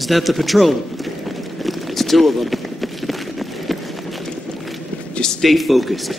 Is that the patrol? It's two of them. Just stay focused.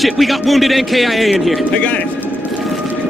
Shit, we got wounded NKIA in here. I got it.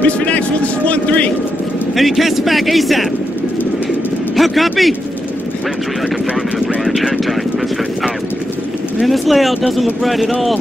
Mr. Actual, this is 1-3. I need CASEVAC ASAP. How copy? 1-3, I confirm for large. Hang tight. Misfit out. Man, this layout doesn't look right at all.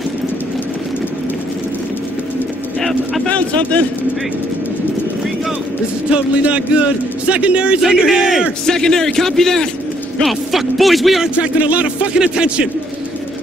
Yeah, I found something. Hey, where you go? This is totally not good. Secondary's under here. Secondary, copy that! Oh, fuck, boys, we are attracting a lot of fucking attention!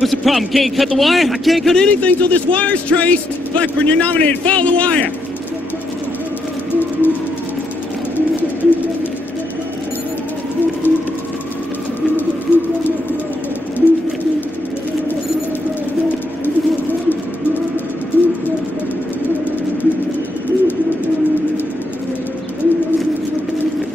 What's the problem? Can't cut the wire? I can't cut anything till this wire's traced. Blackburn, you're nominated. Follow the wire!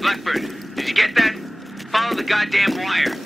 Blackbird, did you get that? Follow the goddamn wire.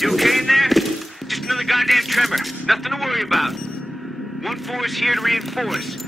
You okay in there? Just another goddamn tremor. Nothing to worry about. One force here to reinforce.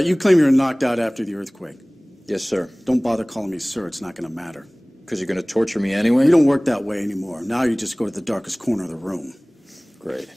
Right, you claim you were knocked out after the earthquake. Yes, sir. Don't bother calling me sir, it's not going to matter. Because you're going to torture me anyway? You don't work that way anymore. Now you just go to the darkest corner of the room. Great.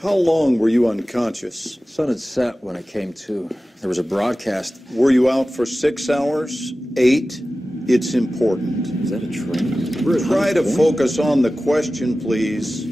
How long were you unconscious? Sun had set when I came to. There was a broadcast. Were you out for six hours? Eight? It's important. Is that a train? Try to focus on the question, please.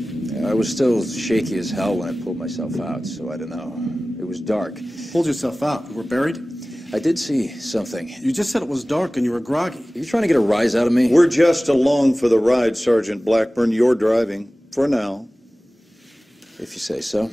I was still shaky as hell when I pulled myself out, so I don't know. It was dark. Pulled yourself out. You were buried? I did see something. You just said it was dark and you were groggy. Are you trying to get a rise out of me? We're just along for the ride, Sergeant Blackburn. You're driving, for now. If you say so.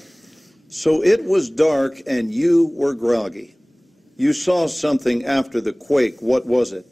So it was dark and you were groggy. You saw something after the quake. What was it?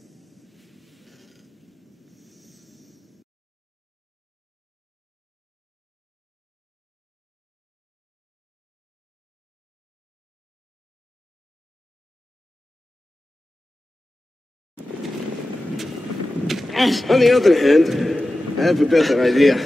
On the other hand, I have a better idea.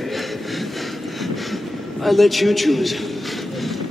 I let you choose.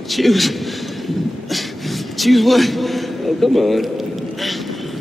Choose. Choose what? Oh, come on.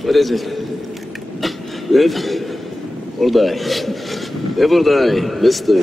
What is it? Live or die? Live or die, mister.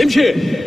Imshi!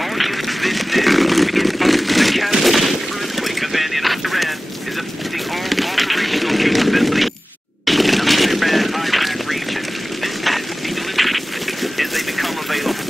All ah units this is. Begin the catastrophic earthquake event in Iran is affecting all operational capability in the Iran-Iraq region. This net will be delivered as they become available.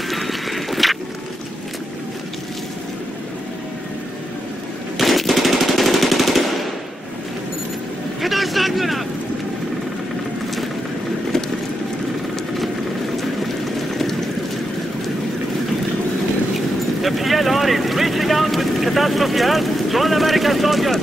PLR is reaching out with catastrophe help all American soldiers.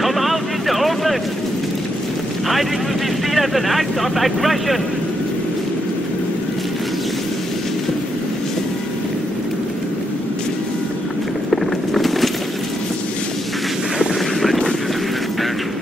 Come out in the open. Hiding will be seen as an act of aggression.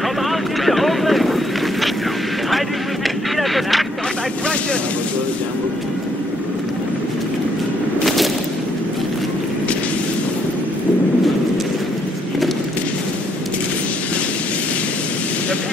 Come out in the open. Hiding will be seen as an act of aggression.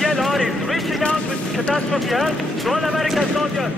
PLR is reaching out with catastrophe help to all American soldiers.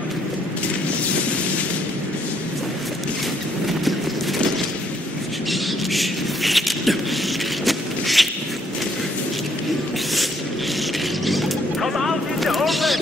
Come out in the open.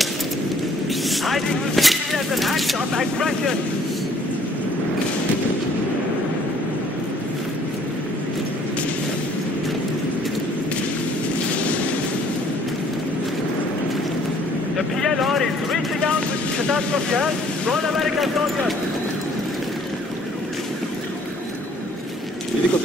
Hiding will be seen as of aggression.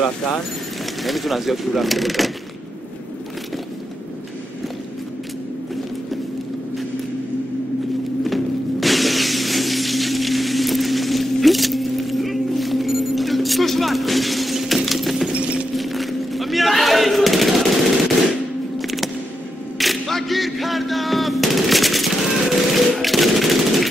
رفتن؟ نمی‌تونن زیاد دور رفته باشن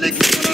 زندگی کنم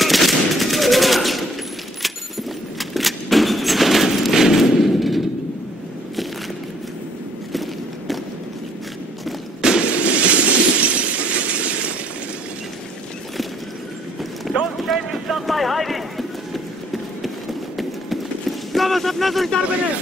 نذارید در بره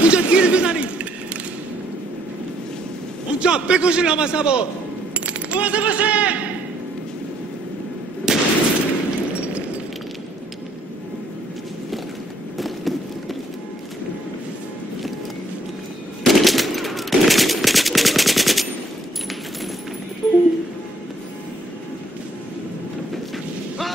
اونجا گیر بزنید اونجا بکشین هم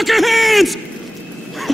motherfucker, hands!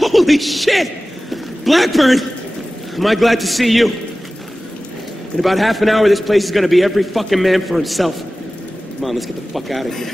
Holy shit! Blackburn! Am I glad to see you? In about half an hour, this place is gonna be every fucking man for himself. Come on, let's get the fuck out of here.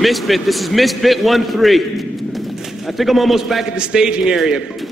Misfit, this is Misfit 1-3. I think I'm almost back at the staging area.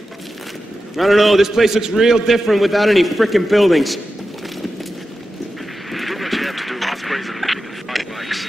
I don't know, this place looks real different without any frickin' buildings. What you have to do. Ospreys are leaving in five mikes.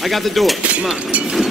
I got the door. Come on.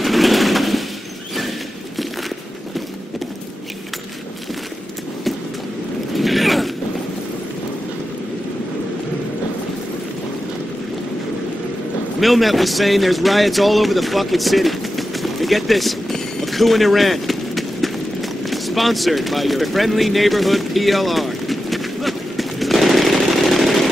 Milnet was saying there's riots all over the fucking city. And get this, a coup in Iran. Sponsored by your friendly neighborhood PLR.